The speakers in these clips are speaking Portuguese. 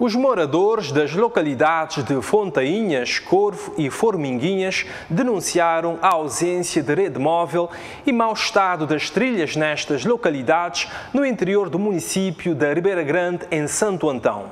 Os moradores das localidades de Fontainhas, Corvo e Forminguinhas denunciaram a ausência de rede móvel e mau estado das trilhas nestas localidades no interior do município da Ribeira Grande, em Santo Antão.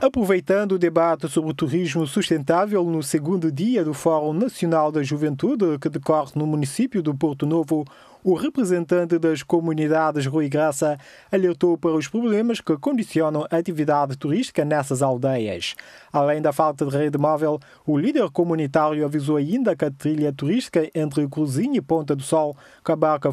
Aproveitando o debate sobre o turismo sustentável no segundo dia do Fórum Nacional da Juventude, que decorre no município do Porto Novo, o representante das comunidades Rui Graça alertou para os problemas que condicionam a atividade turística nessas aldeias. Além da falta de rede móvel, o líder comunitário avisou ainda que a trilha turística entre Cruzinha e Ponta do Sol, que abarca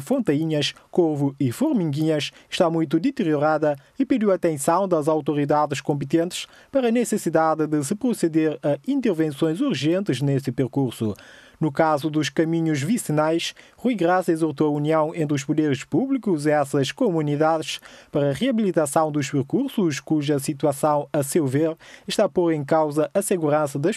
Fontainhas, Corvo e Forminguinhas, está muito deteriorada e pediu atenção das autoridades competentes para a necessidade de se proceder a intervenções urgentes nesse percurso. No caso dos caminhos vicinais, Rui Graça exortou a união entre os poderes públicos e essas comunidades para a reabilitação dos percursos cuja situação, a seu ver, está a pôr em causa a segurança das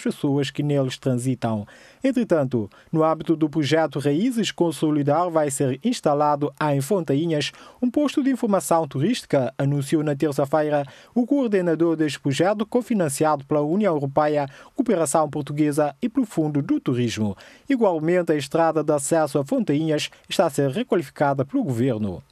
pessoas que neles transitam. Entretanto, no âmbito do projeto Raízes Consolidar, vai ser instalado em Fontainhas um posto de informação turística, anunciou na terça-feira o coordenador deste projeto, cofinanciado pela União Europeia, Cooperação Portuguesa e pelo Fundo do Turismo. Igualmente, a estrada de acesso a Fontainhas está a ser requalificada pelo governo.